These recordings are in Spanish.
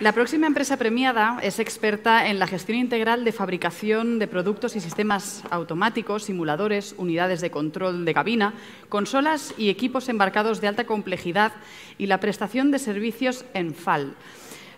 La próxima empresa premiada es experta en la gestión integral de fabricación de productos y sistemas automáticos, simuladores, unidades de control de cabina, consolas y equipos embarcados de alta complejidad y la prestación de servicios en FAL.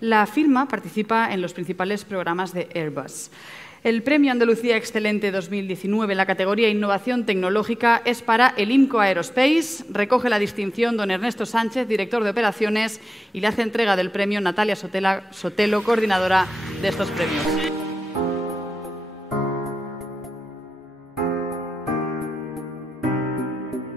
La firma participa en los principales programas de Airbus. El Premio Andalucía Excelente 2019 en la categoría Innovación Tecnológica es para el IMCO Aerospace. Recoge la distinción don Ernesto Sánchez, director de operaciones, y le hace entrega del premio Natalia Sotelo, coordinadora de estos premios.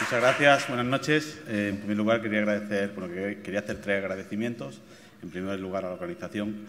Muchas gracias, buenas noches. Eh, en primer lugar, quería agradecer, bueno, quería hacer tres agradecimientos. En primer lugar, a la organización,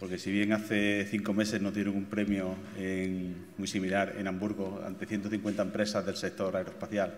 porque si bien hace cinco meses no dieron un premio muy similar en Hamburgo ante 150 empresas del sector aeroespacial,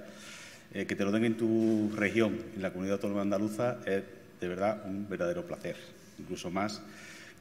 eh, que te lo den en tu región, en la comunidad autónoma andaluza, es de verdad un verdadero placer, incluso más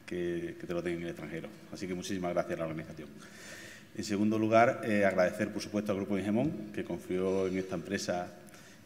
que, que te lo den en el extranjero. Así que muchísimas gracias a la organización. En segundo lugar, eh, agradecer, por supuesto, al Grupo Ingemón, que confió en esta empresa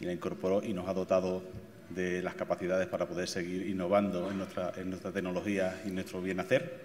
y la incorporó y nos ha dotado de las capacidades para poder seguir innovando en nuestra, en nuestra tecnología y nuestro bien hacer.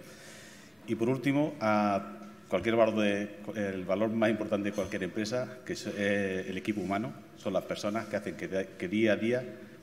Y, por último, a cualquier valor el valor más importante de cualquier empresa, que es eh, el equipo humano, son las personas que hacen que, que día a día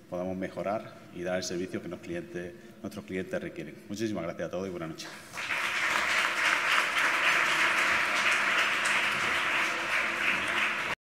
podamos mejorar y dar el servicio que nuestros clientes requieren. Muchísimas gracias a todos y buenas noches.